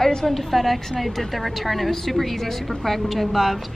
I just went to FedEx and I did the return. It was super easy, super quick, which I loved.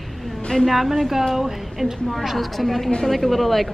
And now I'm gonna go into Marshalls because I'm looking for like a little like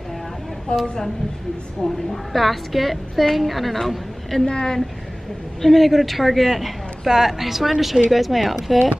basket thing. I don't know. And then I'm gonna go to Target. But I just wanted to show you guys my outfit.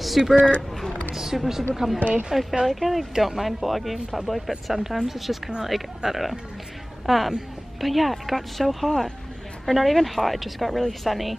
Super super super comfy. I feel like i like don't mind vlogging in public but sometimes it's just kind of like i don't know. Um but yeah it got so hot. Or not even hot it just got really sunny.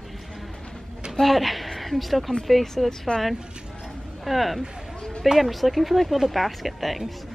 But i'm still comfy so that's fine. Um but yeah i'm just looking for like little basket things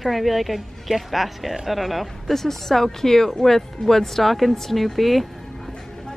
for maybe like a gift basket. I don't know. This is so cute with woodstock and snoopy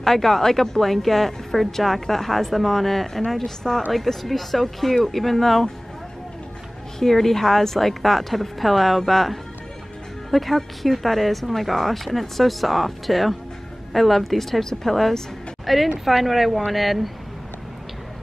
I got like a blanket for Jack that has them on it and I just thought like this would be so cute even though he already has like that type of pillow but look how cute that is. Oh my gosh and it's so soft too. I love these types of pillows. I didn't find what I wanted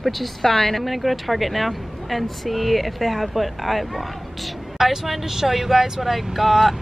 which is fine. I'm gonna go to Target now and see if they have what I want. I just wanted to show you guys what I got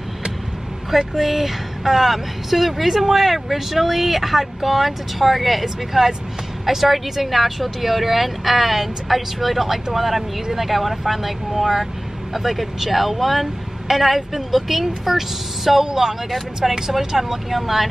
quickly. Um, so the reason why I originally had gone to Target is because I started using natural deodorant and I just really don't like the one that I'm using. Like I want to find like more of like a gel one. And I've been looking for so long. Like I've been spending so much time looking online.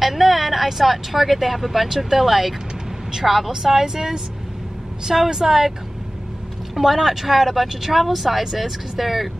And then I saw at Target they have a bunch of the like travel sizes. So I was like, why not try out a bunch of travel sizes because they're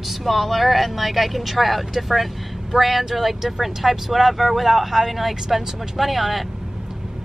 smaller and like I can try out different brands or like different types whatever without having to like spend so much money on it.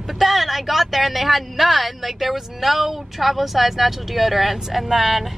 But then I got there and they had none. Like there was no travel size natural deodorants and then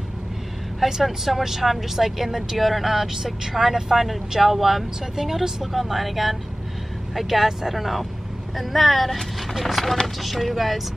I spent so much time just like in the deodorant aisle just like trying to find a gel one. So I think I'll just look online again. I guess, I don't know. And then I just wanted to show you guys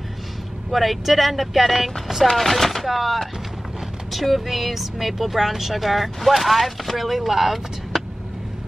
what I did end up getting. So I just got two of these maple brown sugar. What I've really loved,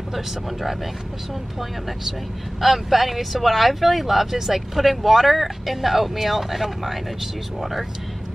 there's someone driving. There's someone pulling up next to me. Um, but anyway, so what I've really loved is like putting water in the oatmeal. I don't mind, I just use water.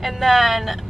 And then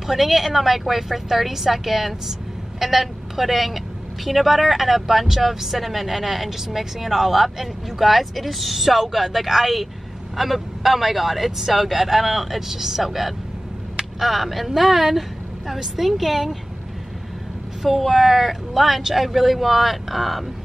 putting it in the microwave for 30 seconds and then putting peanut butter and a bunch of cinnamon in it and just mixing it all up. And you guys, it is so good. Like I, I'm a, oh my God, it's so good. I don't, it's just so good. Um, and then I was thinking for lunch, I really want, um,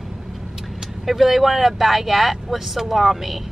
I really wanted a baguette with salami.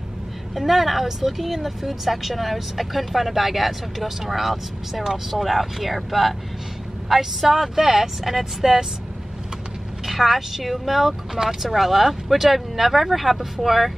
And then I was looking in the food section and I was I couldn't find a baguette, so I have to go somewhere else because they were all sold out here. But I saw this and it's this cashew milk mozzarella, which I've never ever had before.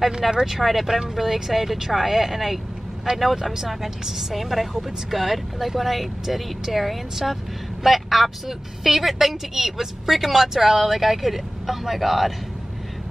I've never tried it, but I'm really excited to try it and I I know it's obviously not gonna taste the same, but I hope it's good. Like when I did eat dairy and stuff, my absolute favorite thing to eat was freaking mozzarella. Like I could, oh my God.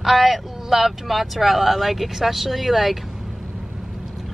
I loved mozzarella, like especially like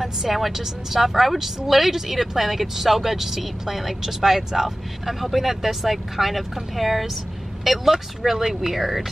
on sandwiches and stuff. Or I would just literally just eat it plain. Like it's so good just to eat plain, like just by itself. I'm hoping that this like kind of compares. It looks really weird.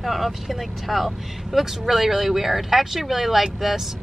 I don't know if you can like tell. It looks really, really weird. I actually really like this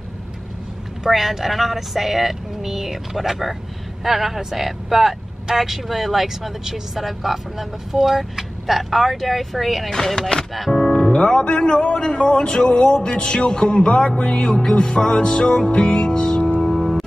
brand. I don't know how to say it. Me, whatever. I don't know how to say it. But I actually really like some of the cheeses that I've got from them before that are dairy free and I really like them. I've been holding on to hope that you'll come back when you can find some peace.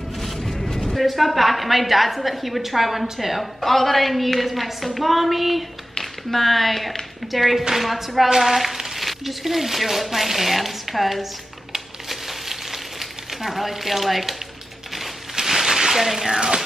So I just got back and my dad said that he would try one too. All that I need is my salami, my dairy free mozzarella. I'm just gonna do it with my hands because I don't really feel like getting out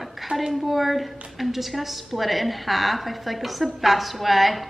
a cutting board. I'm just gonna split it in half. I feel like this is the best way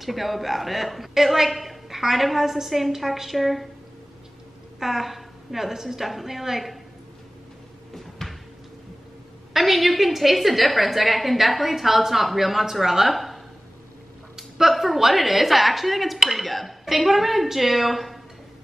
to go about it. It like kind of has the same texture. Uh, no, this is definitely like, I mean, you can taste the difference. Like I can definitely tell it's not real mozzarella. But for what it is, I actually think it's pretty good. I think what I'm gonna do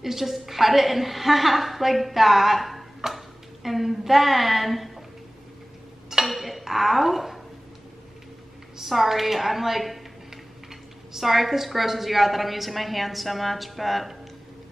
is just cut it in half like that and then take it out. Sorry, I'm like, sorry if this grosses you out that I'm using my hands so much, but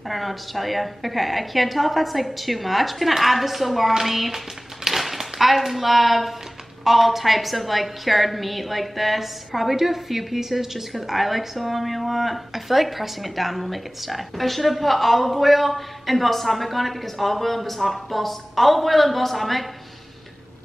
I don't know what to tell you. Okay, I can't tell if that's like too much. I'm gonna add the salami. I love all types of like cured meat like this. Probably do a few pieces just because I like salami a lot. I feel like pressing it down will make it stay. I should have put olive oil and balsamic on it because olive oil and balsamic, olive oil and balsamic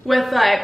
with like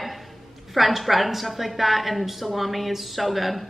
French bread and stuff like that and salami is so good.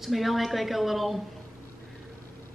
So maybe I'll make like a little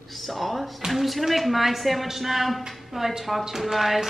sauce. I'm just gonna make my sandwich now while I talk to you guys.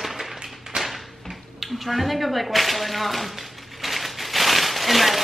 I'm trying to think of like what's going on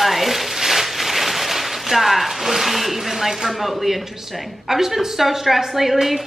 life that would be even like remotely interesting. I've just been so stressed lately.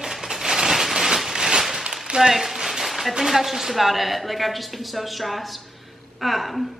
Like, I think that's just about it. Like, I've just been so stressed. Um,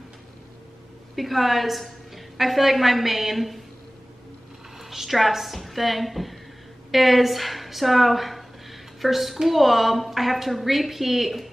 because I feel like my main stress thing is, so for school, I have to repeat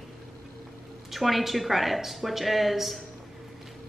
22 credits, which is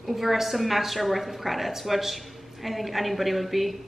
over a semester worth of credits, which I think anybody would be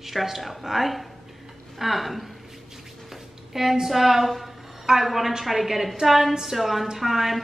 stressed out by. Um, and so I want to try to get it done still on time.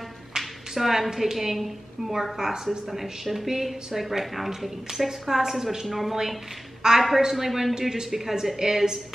So I'm taking more classes than I should be. So like right now I'm taking six classes, which normally I personally wouldn't do just because it is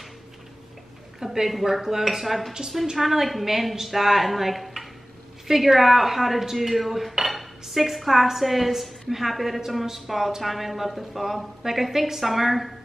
a big workload. So I've just been trying to like manage that and like figure out how to do six classes. I'm happy that it's almost fall time. I love the fall. Like I think summer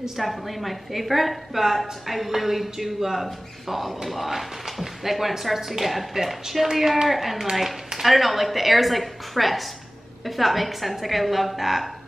is definitely my favorite, but I really do love fall a lot. Like when it starts to get a bit chillier and like, I don't know, like the air is like crisp, if that makes sense. Like I love that.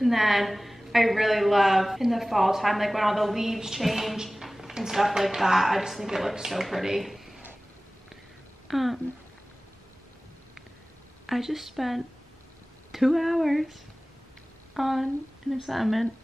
And then I really love in the fall time, like when all the leaves change and stuff like that. I just think it looks so pretty. Um, I just spent two hours on an assignment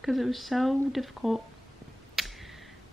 because it was so difficult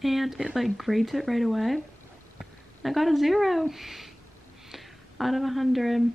and it like grades it right away. I got a zero out of a hundred.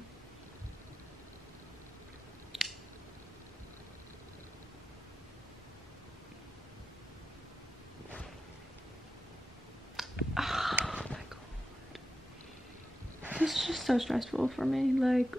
This is just so stressful for me. Like,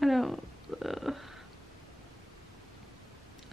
I don't,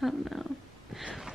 I don't know.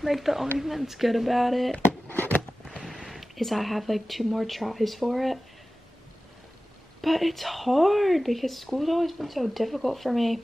Like, the only thing that's good about it is I have like two more tries for it. But it's hard because school's always been so difficult for me.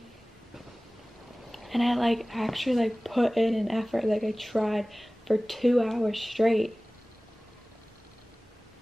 And I like actually like put in an effort. Like I tried for two hours straight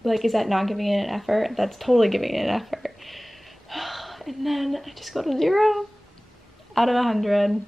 like is that not giving it an effort? That's totally giving it an effort. And then i just go to zero out of a hundred.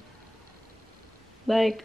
Like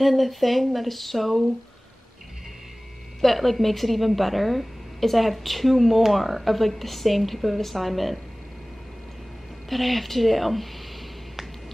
and the thing that is so that like makes it even better is i have two more of like the same type of assignment that i have to do.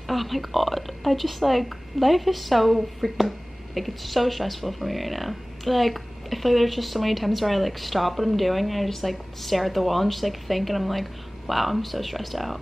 Oh my god. I just like life is so freaking like it's so stressful for me right now. Like I feel like there's just so many times where I like stop what I'm doing and I just like stare at the wall and just like think and I'm like, wow, I'm so stressed out.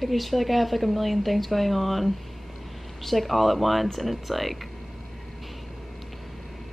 I just feel like I have like a million things going on just like all at once and it's like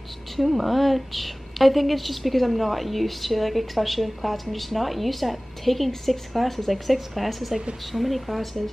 it's too much. I think it's just because I'm not used to like especially with class I'm just not used to taking six classes like six classes like that's so many classes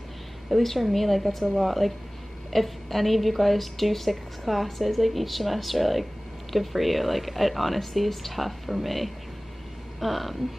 at least for me like that's a lot like if any of you guys do six classes like each semester like good for you. Like it honestly is tough for me. Um,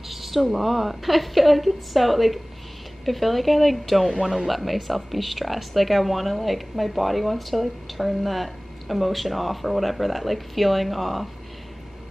it's just a lot. I feel like it's so like I feel like I like don't want to let myself be stressed. Like I want to like my body wants to like turn that emotion off or whatever that like feeling off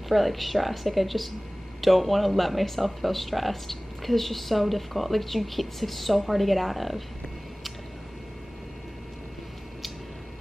for like stress. Like I just don't want to let myself feel stressed because it's just so difficult. Like you keep it's like so hard to get out of.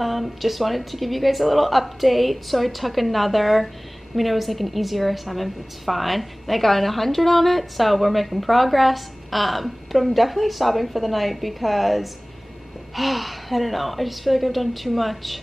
Um, just wanted to give you guys a little update. So I took another, I mean, it was like an easier assignment, but it's fine. And I got an 100 on it, so we're making progress. Um, but I'm definitely stopping for the night because, I don't know, I just feel like I've done too much,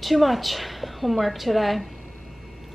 too much homework today.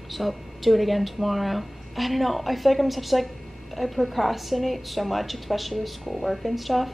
So I'll do it again tomorrow. I don't know, I feel like I'm such like, I procrastinate so much, especially with schoolwork and stuff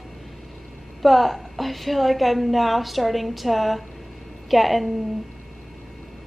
but I feel like I'm now starting to get in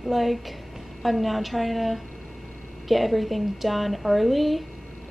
like I'm now trying to get everything done early.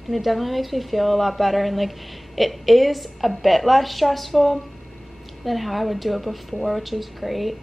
And it definitely makes me feel a lot better. And like it is a bit less stressful than how I would do it before which is great.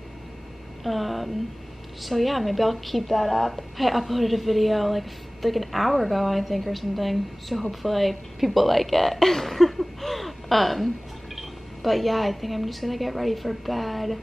Um so yeah maybe I'll keep that up. I uploaded a video like like an hour ago I think or something. So hopefully people like it. Um but yeah I think I'm just gonna get ready for bed.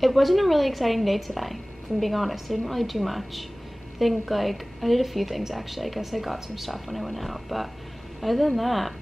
It wasn't a really exciting day today if I'm being honest. I didn't really do much. I think like I did a few things actually. I guess I got some stuff when I went out but other than that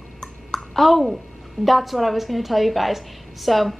oh that's what I was gonna tell you guys. So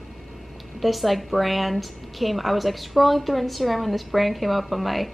this like brand came I was like scrolling through Instagram and this brand came up on my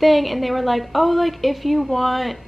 thing and they were like oh like if you want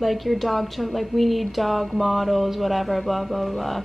like your dog to like we need dog models whatever blah blah blah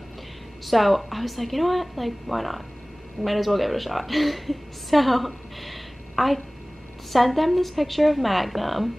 so I was like you know what? Like why not? Might as well give it a shot. So I sent them this picture of Magnum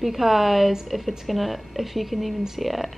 because if it's gonna if you can even see it.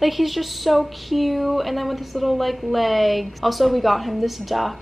Like he's just so cute and then with his little like legs. Also we got him this duck.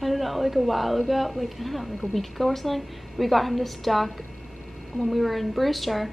I don't know like a while ago like i don't know like a week ago or something we got him this duck when we were in brewster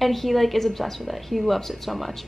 and he like is obsessed with it. He loves it so much.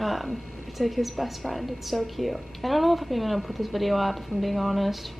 Um it's like his best friend it's so cute i don't know if i'm even gonna put this video up if i'm being honest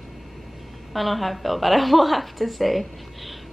i don't know how i feel about it we'll have to see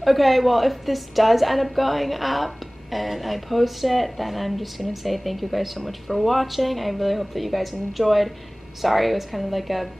okay well if this does end up going up and I post it, then I'm just gonna say thank you guys so much for watching. I really hope that you guys enjoyed. Sorry, it was kind of like a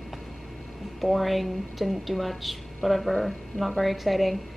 boring, didn't do much, whatever, not very exciting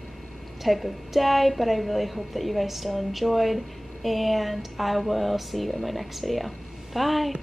type of day, but I really hope that you guys still enjoyed, and I will see you in my next video. Bye!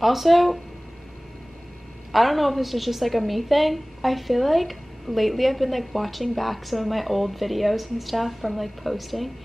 Also, I don't know if this is just like a me thing. I feel like lately I've been like watching back some of my old videos and stuff from like posting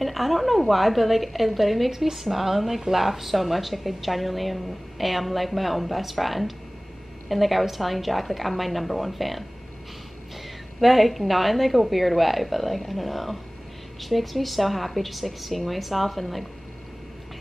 and I don't know why, but like it literally makes me smile and like laugh so much. Like I genuinely am, am like my own best friend. And like I was telling Jack, like I'm my number one fan. like not in like a weird way, but like I don't know. It just makes me so happy just like seeing myself and like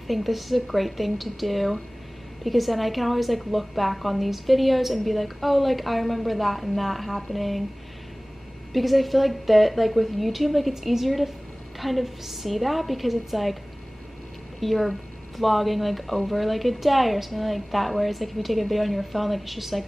think this is a great thing to do because then I can always like look back on these videos and be like, oh like I remember that and that happening. Because I feel like that like with YouTube like it's easier to kind of see that because it's like you're vlogging like over like a day or something like that whereas like if you take a video on your phone like it's just like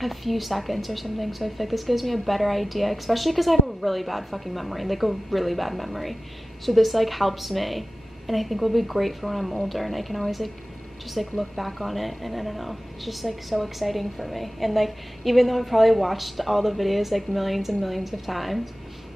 a few seconds or something. So i feel like this gives me a better idea especially because i have a really bad fucking memory like a really bad memory. So this like helps me and i think will be great for when i'm older and i can always like just like look back on it and i don't know it's just like so exciting for me and like even though i probably watched all the videos like millions and millions of times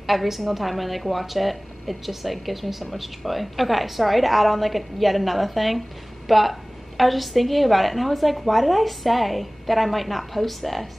every single time I like watch it, it just like gives me so much joy. Okay, sorry to add on like a, yet another thing, but I was just thinking about it and I was like, why did I say that I might not post this?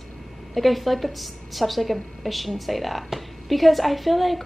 Like I feel like that's such like a, I shouldn't say that. Because I feel like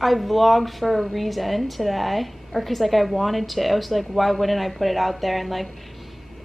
I vlogged for a reason today or because like I wanted to. So like why wouldn't I put it out there and like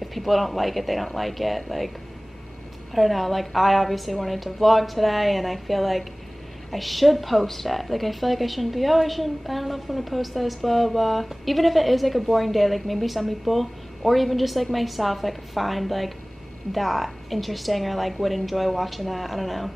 if people don't like it, they don't like it. Like I don't know, like I obviously wanted to vlog today and I feel like I should post it. Like I feel like I shouldn't be, oh I shouldn't, I don't know if I'm gonna post this, blah blah. Even if it is like a boring day, like maybe some people, or even just like myself, like find like that interesting or like would enjoy watching that. I don't know.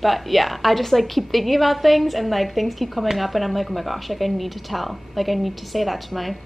But yeah, I just like keep thinking about things and like things keep coming up and I'm like, oh my gosh, like I need to tell. Like I need to say that to my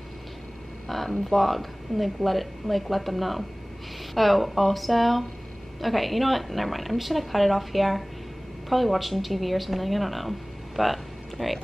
um, vlog and like let it, like let them know. Oh, also, okay, you know what? Never mind. I'm just gonna cut it off here probably watching TV or something. I don't know. But, alright.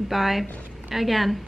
Bye. Again.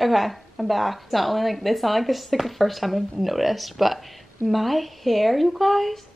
Okay, I'm back. It's not only like, it's not like this is like the first time I've noticed, but my hair, you guys,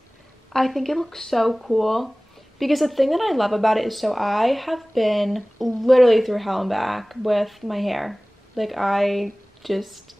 I think it looks so cool. Because the thing that I love about it is so I have been literally through hell and back with my hair. Like I just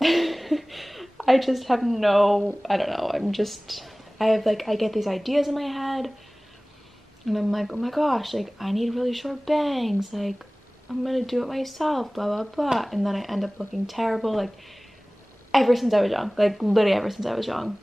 I just have no I don't know I'm just I have like, I get these ideas in my head and I'm like, oh my gosh, like I need really short bangs. Like I'm gonna do it myself, blah, blah, blah. And then I end up looking terrible. Like ever since I was young, like literally ever since I was young.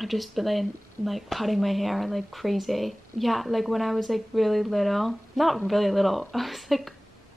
I've just been like cutting my hair like crazy. Yeah, like when I was like really little, not really little, I was like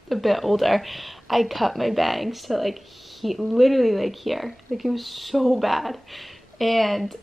a bit older, I cut my bangs to like he literally like here. Like it was so bad. And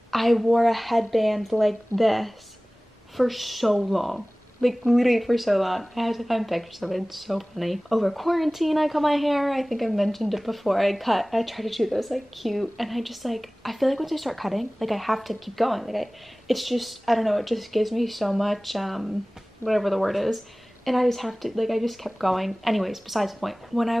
I wore a headband like this for so long like literally for so long. I had to find pictures of it. It's so funny. Over quarantine, I cut my hair. I think I mentioned it before. I cut, I try to do those like cute. And I just like, I feel like once I start cutting, like I have to keep going. Like I, it's just, I don't know, it just gives me so much, um, whatever the word is. And I just have to, like I just kept going. Anyways, besides the point. When I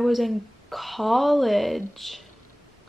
was in college,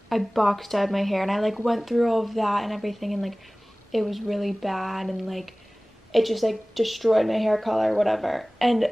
I box dyed my hair and I like went through all of that and everything and like it was really bad and like it just like destroyed my hair color whatever. And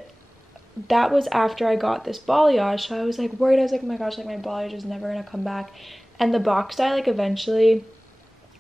that was after I got this balayage so I was like worried. I was like oh my gosh like my balayage is never gonna come back. And the box dye like eventually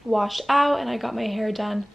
washed out and I got my hair done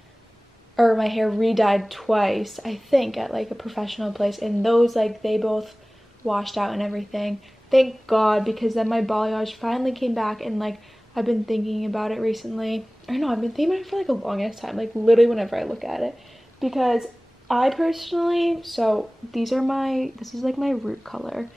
or my hair re-dyed twice I think at like a professional place. And those like they both washed out and everything. Thank god because then my balayage finally came back and like I've been thinking about it recently. I know I've been thinking about it for like a longest time like literally whenever I look at it because I personally, so these are my, this is like my root color.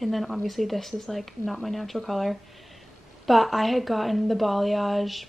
And then obviously this is like not my natural color. But I had gotten the balayage,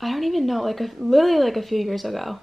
I don't even know, like a, literally like a few years ago.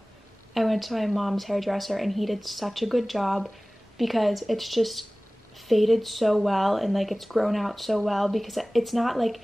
I went to my mom's hairdresser and he did such a good job because it's just faded so well and like it's grown out so well because it's not like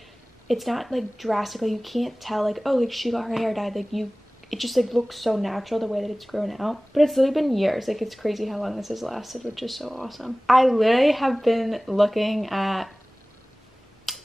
it's not like drastically you can't tell like oh like she got her hair dyed like you it just like looks so natural the way that it's grown out. But it's literally been years. Like it's crazy how long this has lasted which is so awesome. I literally have been looking at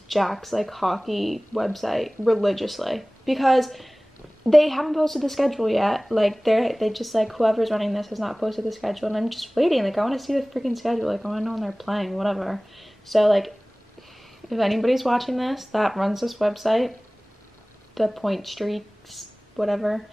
jack's like hockey website religiously because they haven't posted the schedule yet. Like they're they just like whoever's running this has not posted the schedule and i'm just waiting. Like i want to see the freaking schedule. Like i want to know when they're playing whatever. So like if anybody's watching this that runs this website the point streaks whatever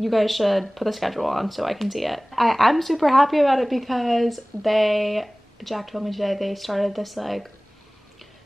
you guys should put the schedule on so I can see it. I am super happy about it because they, Jack told me today, they started this like,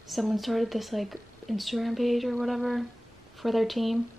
someone started this like Instagram page or whatever for their team.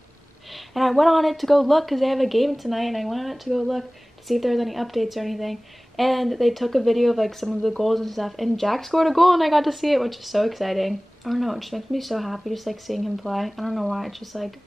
And I went on it to go look because they have a game tonight and I went on it to go look to see if there was any updates or anything. And they took a video of like some of the goals and stuff and Jack scored a goal and I got to see it which is so exciting. I don't know, it just makes me so happy just like seeing him play. I don't know why, it's just like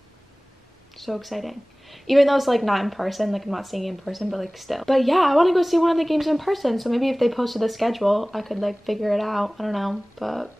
so exciting. Even though it's like not in person like i'm not seeing it in person but like still. But yeah i want to go see one of the games in person. So maybe if they posted the schedule i could like figure it out. I don't know but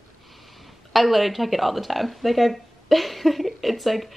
i literally check it all the time. Like i it's like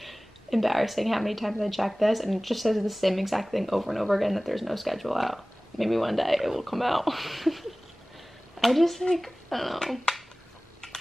embarrassing how many times i check this and it just says the same exact thing over and over again that there's no schedule out. Maybe one day it will come out. I just like i don't know.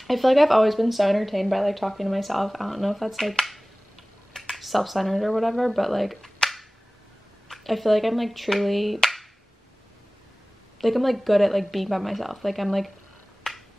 I feel like i've always been so entertained by like talking to myself. I don't know if that's like self-centered or whatever but like i feel like i'm like truly like i'm like good at like being by myself. Like i'm like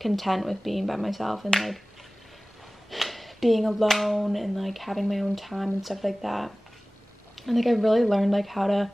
content with being by myself and like being alone and like having my own time and stuff like that. And like i really learned like how to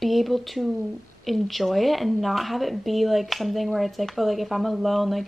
be able to enjoy it and not have it be like something where it's like oh like if i'm alone like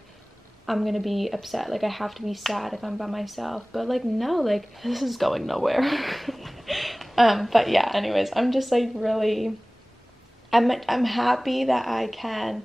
I'm gonna be upset. Like I have to be sad if I'm by myself. But like no, like this is going nowhere. um, but yeah, anyways, I'm just like really I'm I'm happy that I can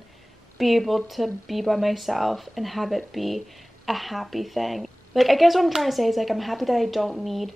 be able to be by myself and have it be a happy thing. Like I guess what I'm trying to say is like I'm happy that I don't need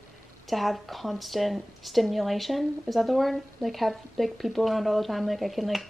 to have constant stimulation. Is that the word? Like have like people around all the time. Like I can like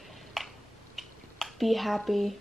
be happy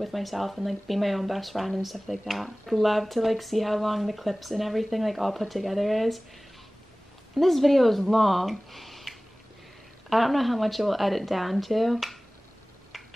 with myself and like be my own best friend and stuff like that. Love to like see how long the clips and everything like all put together is. And this video is long. I don't know how much it will edit down to.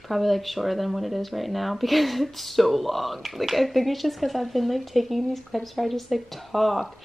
Probably like shorter than what it is right now because it's so long. Like I think it's just because I've been like taking these clips where I just like talk.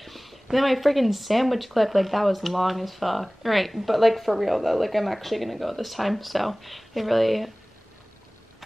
And then my freaking sandwich clip, like that was long as fuck. All right, but like for real though, like I'm actually gonna go this time. So I really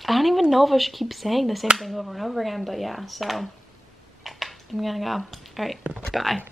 I don't even know if I should keep saying the same thing over and over again, but yeah, so I'm gonna go. All right, bye.